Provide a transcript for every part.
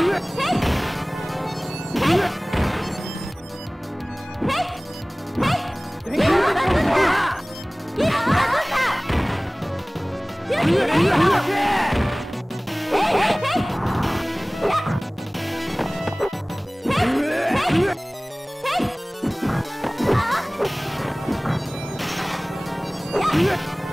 Yeah!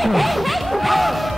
Oh!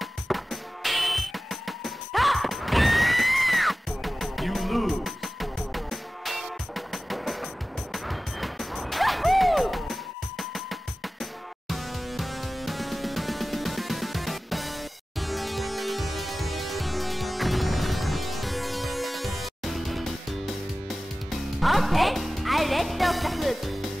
Okay, I read the Hook.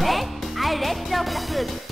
왜? I left the class.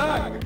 Yeah!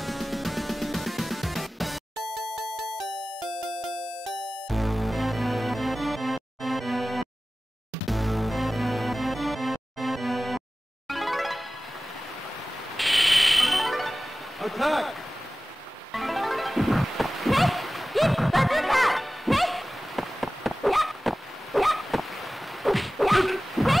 Yeah. Hey.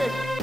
music.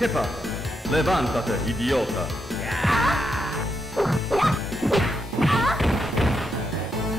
Che fa? Levantate, idiota!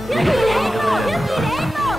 Io ti leggo! Io ti leggo!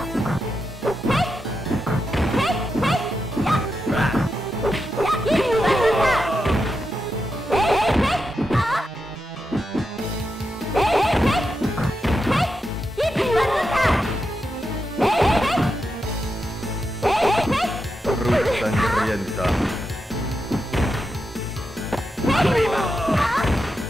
Brutta ingrienta.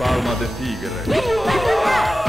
palma de tigre.